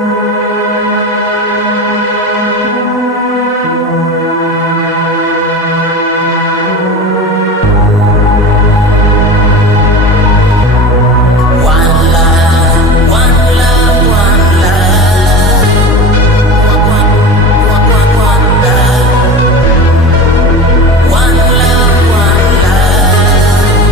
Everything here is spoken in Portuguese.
Música